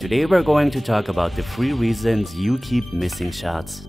Today we're going to talk about the three reasons you keep missing shots.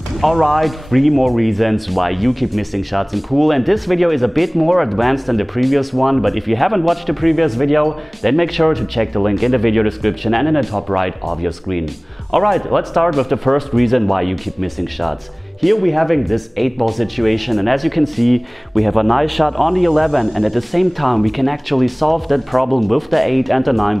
Alright, three more reasons why you keep missing shots in pool and this video is a bit more advanced than the previous one but if you haven't watched the previous video then make sure to check the link in the video description and in the top right of your screen. Alright, let's start with the first reason why you keep missing shots. Here we're having this 8 ball situation and as you can see we have a nice shot on the 11 and at the same time we can actually solve that problem with the 8 and the 9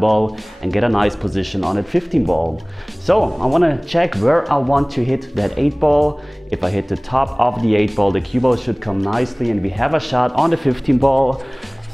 ball and get a nice position on that 15 ball. So I want to check where I want to hit that 8 ball. If I hit the top of the 8 ball the cue ball should come nicely and we have a shot on the 15 ball.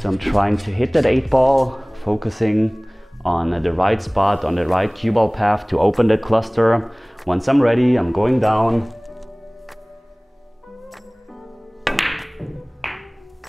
So I'm trying to hit that 8 ball focusing on the right spot on the right cue ball path to open the cluster. Once I'm ready I'm going down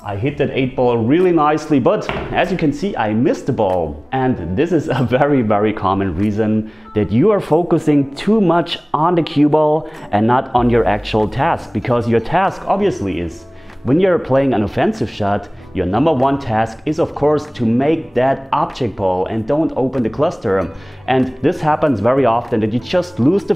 I hit that 8 ball really nicely, but as you can see, I missed the ball. And this is a very, very common reason that you are focusing too much on the cue ball and not on your actual task, because your task obviously is when you're playing an offensive shot, your number one task is of course to make that object ball and don't open the cluster. And this happens very often that you just lose the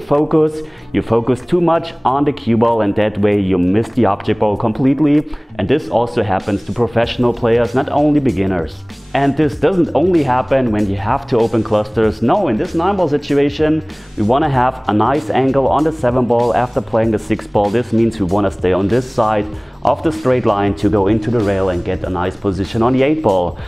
focus, you focus too much on the cue ball and that way you miss the object ball completely. And this also happens to professional players, not only beginners. And this doesn't only happen when you have to open clusters. No, in this 9 ball situation, we want to have a nice angle on the 7 ball after playing the 6 ball. This means we want to stay on this side of the straight line to go into the rail and get a nice position on the 8 ball.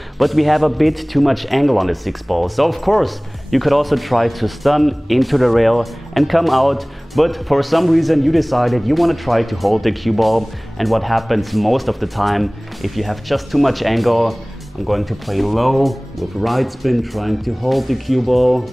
But we have a bit too much angle on the 6 ball. So of course, you could also try to stun into the rail and come out. But for some reason you decided you want to try to hold the cue ball. And what happens most of the time, if you have just too much angle, I'm going to play low with right spin, trying to hold the cue ball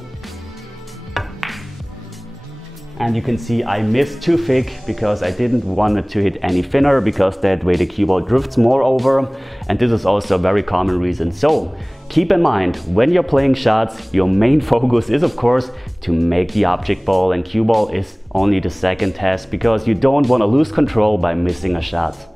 and you can see I missed too thick because I didn't want it to hit any thinner because that way the cue ball drifts more over and this is also a very common reason. So keep in mind when you're playing shots your main focus is of course to make the object ball and cue ball is only the second test because you don't want to lose control by missing a shot.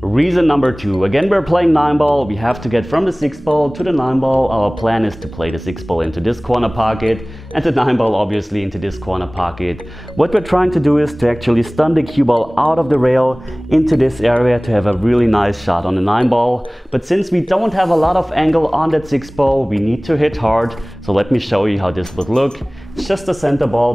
Reason number two, again we're playing 9 ball, we have to get from the 6 ball to the 9 ball. Our plan is to play the 6 ball into this corner pocket and the 9 ball obviously into this corner pocket. What we're trying to do is to actually stun the cue ball out of the rail into this area to have a really nice shot on the 9 ball. But since we don't have a lot of angle on that 6 ball, we need to hit hard. So let me show you how this would look. It's just a center ball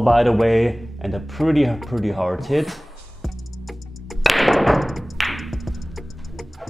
by the way and a pretty, pretty hard hit.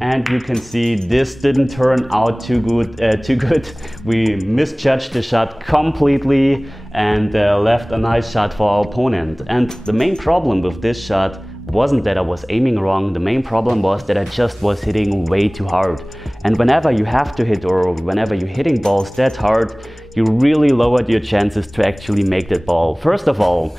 And you can see this didn't turn out too good. Uh, too good. We misjudged the shot completely and uh, left a nice shot for our opponent. And the main problem with this shot wasn't that I was aiming wrong, the main problem was that I just was hitting way too hard. And whenever you have to hit or whenever you're hitting balls that hard, you really lowered your chances to actually make that ball. First of all,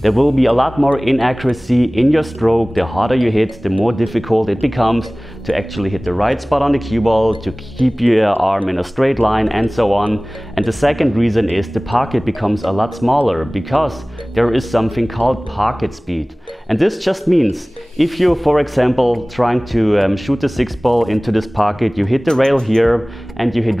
there will be a lot more inaccuracy in your stroke. The harder you hit, the more difficult it becomes to actually hit the right spot on the cue ball, to keep your arm in a straight line and so on. And the second reason is the pocket becomes a lot smaller because there is something called pocket speed. And this just means if you, for example, trying to um, shoot the six ball into this pocket, you hit the rail here and you hit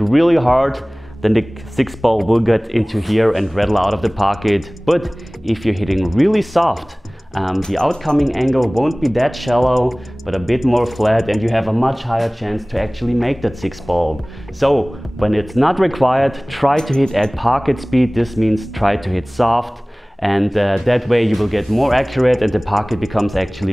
really hard, then the six ball will get into here and rattle out of the pocket. But if you're hitting really soft, um, the outcoming angle won't be that shallow, but a bit more flat and you have a much higher chance to actually make that six ball. So when it's not required, try to hit at pocket speed. This means try to hit soft and uh, that way you will get more accurate and the pocket becomes actually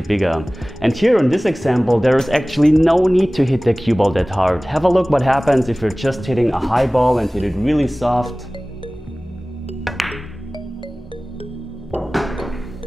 bigger. And here in this example there is actually no need to hit the cue ball that hard. Have a look what happens if you're just hitting a high ball and hit it really soft.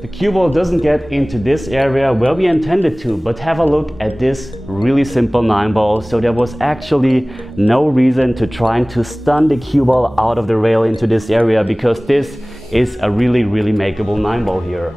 The cue ball doesn't get into this area where we intended to, but have a look at this really simple 9 ball. So there was actually no reason to trying to stun the cue ball out of the rail into this area because this is a really, really makeable 9 ball here.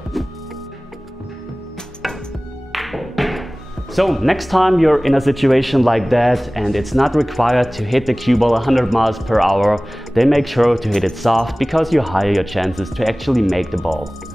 So next time you're in a situation like that and it's not required to hit the cue ball 100 miles per hour, then make sure to hit it soft because you higher your chances to actually make the ball.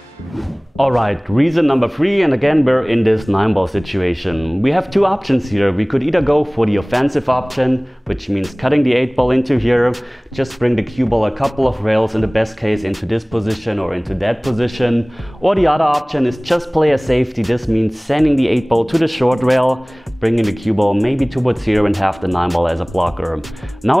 Alright, reason number three, and again we're in this 9 ball situation. We have two options here. We could either go for the offensive option, which means cutting the 8 ball into here, just bring the cue ball a couple of rails in the best case into this position or into that position. Or the other option is just play a safety. This means sending the 8 ball to the short rail, bringing the cue ball maybe towards here and have the 9 ball as a blocker. Now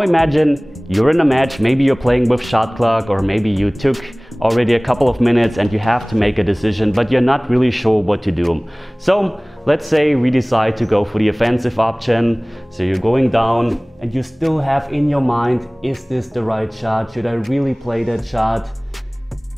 imagine you're in a match, maybe you're playing with shot clock or maybe you took already a couple of minutes and you have to make a decision, but you're not really sure what to do. So let's say we decide to go for the offensive option. So you're going down and you still have in your mind, is this the right shot? Should I really play that shot?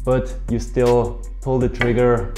But you still pull the trigger,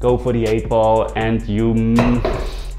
go for the eight ball and you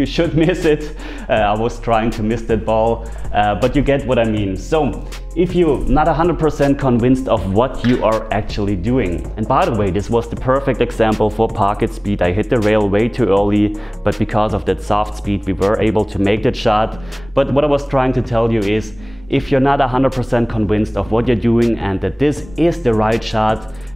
you should miss it. Uh, I was trying to miss that ball, uh, but you get what I mean. So if you're not 100% convinced of what you are actually doing. And by the way, this was the perfect example for pocket speed. I hit the rail way too early, but because of that soft speed, we were able to make that shot. But what I was trying to tell you is, if you're not 100% convinced of what you're doing and that this is the right shot,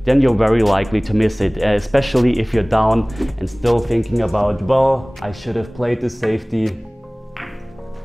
then you're very likely to miss it, uh, especially if you're down and still thinking about, well, I should have played the safety.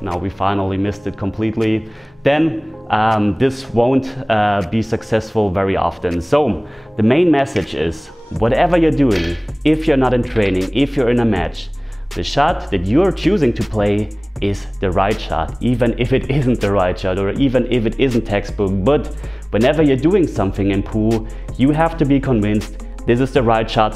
Now we finally missed it completely. Then um, this won't uh, be successful very often. So the main message is, whatever you're doing, if you're not in training, if you're in a match, the shot that you're choosing to play is the right shot, even if it isn't the right shot or even if it isn't textbook. But whenever you're doing something in pool, you have to be convinced this is the right shot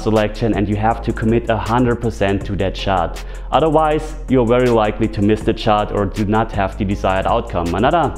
selection and you have to commit 100% to that shot. Otherwise, you're very likely to miss the shot or do not have the desired outcome. Another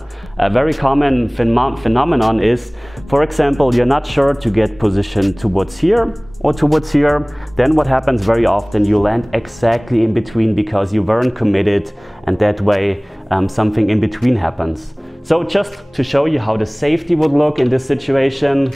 very common phen phenomenon is, for example, you're not sure to get position towards here or towards here, then what happens very often, you land exactly in between because you weren't committed and that way um, something in between happens. So just to show you how the safety would look in this situation,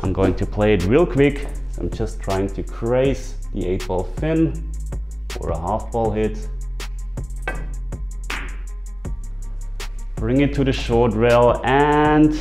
I'm going to play it real quick. I'm just trying to craze the 8 ball fin or a half ball hit. Bring it to the short rail and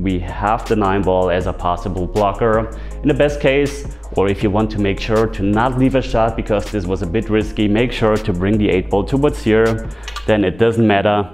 we have the 9 ball as a possible blocker. In the best case, or if you want to make sure to not leave a shot because this was a bit risky, make sure to bring the 8 ball towards here. Then it doesn't matter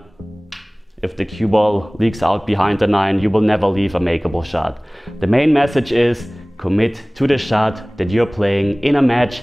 if the cue ball leaks out behind the 9, you will never leave a makeable shot. The main message is commit to the shot that you're playing in a match.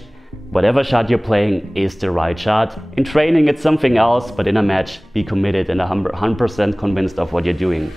Whatever shot you're playing is the right shot. In training it's something else, but in a match be committed and 100% convinced of what you're doing.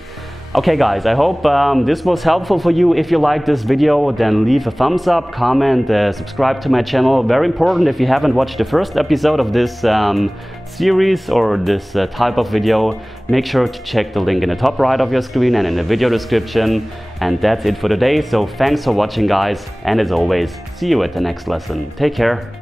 Okay guys, I hope um, this was helpful for you. If you like this video, then leave a thumbs up, comment, uh, subscribe to my channel. Very important if you haven't watched the first episode of this um, series or this uh, type of video, make sure to check the link in the top right of your screen and in the video description. And that's it for today. So thanks for watching guys. And as always, see you at the next lesson. Take care.